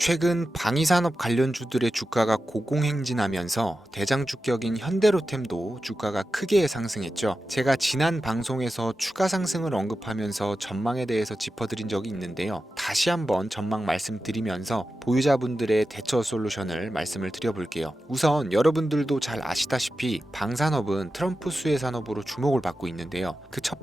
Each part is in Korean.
최근 방위산업 관련주들의 주가가 고공행진하면서 대장주격인 현대로템도 주가가 크게 상승했죠. 제가 지난 방송에서 추가 상승을 언급하면서 전망에 대해서 짚어드린 적이 있는데요. 다시 한번 전망 말씀드리면서 보유자분들의 대처 솔루션을 말씀을 드려볼게요. 우선 여러분들도 잘 아시다시피 방산업은 트럼프 수혜 산업으로 주목을 받고 있는데요. 그 첫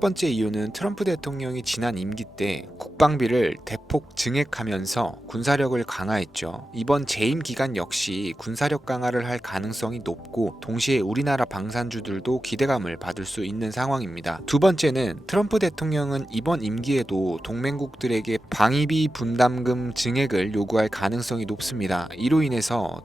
번째 이유는 트럼프 대통령이 지난 임기 때 국방비를 대폭 증액하면서 군사력을 강 화했죠. 이번 재임 기간 역시 군사력 강화를 할 가능성이 높고 동시에 우리나라 방산주들도 기대감을 받을 수 있는 상황입니다. 두 번째는 트럼프 대통령은 이번 임기에도 동맹국들에게 방위비 분담금 증액을 요구할 가능성이 높습니다. 이로 인해서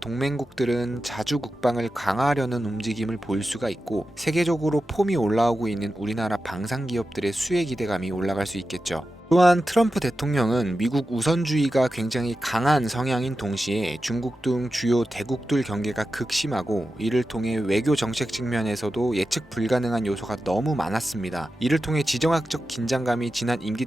동맹국들은 자주 국방을 강화하려는 움직임을 보일 수가 있고 세계적으로 폼이 올라오고 있는 우리나라 방산 기업들의 수혜 기대감이 올라갈 수 있겠죠. 또한 트럼프 대통령은 미국 우선주의가 굉장히 강한 성향인 동시에 중국 등 주요 대국들 경계가 극심하고 이를 통해 외교 정책 측면에서도 예측 불가능한 요소가 너무 많았습니다. 이를 통해 지정학적 긴장감이 지난 임기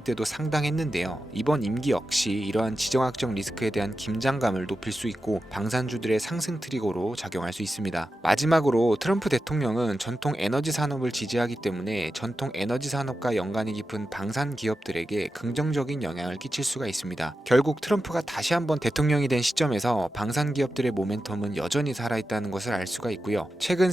때도 상당했는데요. 이번 임기 역시 이러한 지정학적 리스크에 대한 긴장감을 높일 수 있고 방산주들의 상승 트리거로 작용할 수 있습니다. 마지막으로 트럼프 대통령은 전통 에너지 산업을 지지하기 때문에 전통 에너지 산업과 연관이 깊은 방산 기업들에게 긍정적인 영향을 끼칠 수가 있습니다. 결국 트럼프가 다시 한번 대통령이 된 시점에서 방산 기업들의 모멘텀은 여전히 살아있다는 것을 알 수가 있고요. 최근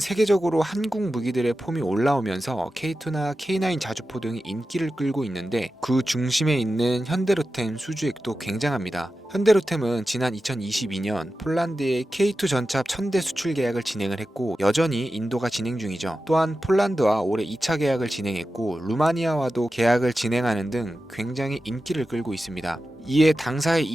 세계적으로 한국 무기들의 폼이 올라오면서 K2나 K9 자주포 등이 인기를 끌고 있는데 그 중심에 있는 현대로템 수주액도 굉장합니다. 현대로템은 지난 2022년 폴란드에 K2 전차 1000대 수출 계약을 진행을 했고 여전히 인도가 진행 중이죠. 또한 폴란드와 올해 2차 계약을 진행했고 루마니아와도 계약을 진행하는 등 굉장히 인기를 끌고 있습니다. 이에 당사의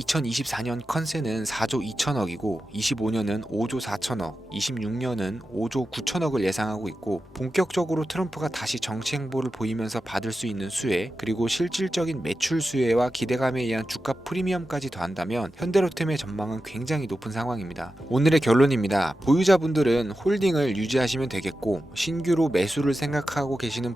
2024년 컨세는 4조 2천억이고 25년은 5조 4천억, 26년은 5조 9천억을 예상하고 있고 본격적으로 트럼프가 다시 정치 행보를 보이면서 받을 수 있는 수혜 그리고 실질적인 매출 수혜와 기대감에 의한 주가 프리미엄까지 더한다면 현대로템의 전망은 굉장히 높은 상황입니다. 오늘의 결론입니다. 보유자분들은 홀딩을 유지하시면 되겠고 신규로 매수를 생각하고 계시는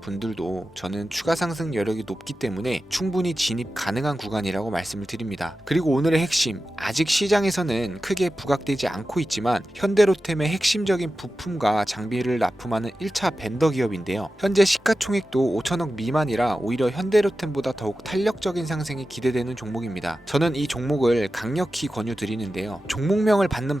분들도 저는 추가 상승 여력이 높기 때문에 충분히 진입 가능한 구간이라고 말씀을 드립니다. 그리고 오늘의 핵심 아직 시장에서는 크게 부각되지 않고 있지만 현대로템의 핵심적인 부품과 장비를 납품하는 1차 벤더 기업인데요. 현재 시가총액도 5천억 미만이라 오히려 현대로템보다 더욱 탄력적인 상승이 기대되는 종목입니다. 저는 이 종목을 강력히 권유드리는데요. 종목명을 받는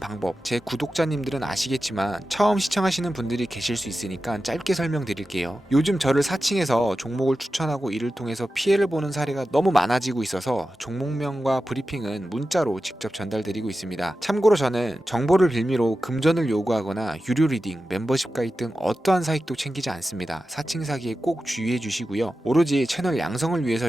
방법 제 구독자님들은 아시겠지만 처음 시청하시는 분들이 계실 수 있으니까 짧게 설명드릴게요. 요즘 저를 사칭해서 종목을 추천하고 이를 통해서 피해를 보는 사례가 너무 많아지고 있어서 종목 명과 브리핑은 문자로 직접 전달드리고 있습니다. 참고로 저는 정보를 빌미로 금전을 요구하거나 유료 리딩, 멤버십 가입 등 어떠한 사익도 챙기지 않습니다. 사칭 사기에 꼭 주의해 주시고요. 오로지 채널 양성을 위해서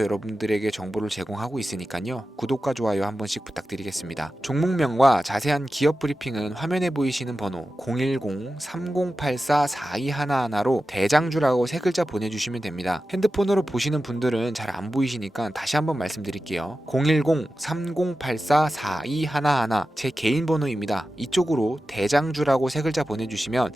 여러분들에게 정보를 제공하고 있으니까요. 구독과 좋아요 한 번씩 부탁드리겠습니다. 종목명과 자세한 기업 브리핑은 화면에 보이시는 번호 010-3084-4211로 대장주라고 세 글자 보내주시면 됩니다. 핸드폰으로 보시는 분들은 잘 안 보이시니까 다시 한번 말씀드릴게요. 010-3084-4211 제 개인 번호입니다. 이쪽으로 대장주라고 세 글자 보내주시면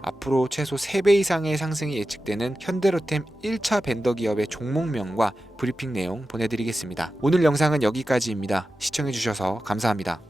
앞으로 최소 3배 이상의 상승이 예측되는 현대로템 1차 벤더 기업의 종목명과 브리핑 내용 보내드리겠습니다. 오늘 영상은 여기까지입니다. 시청해주셔서 감사합니다.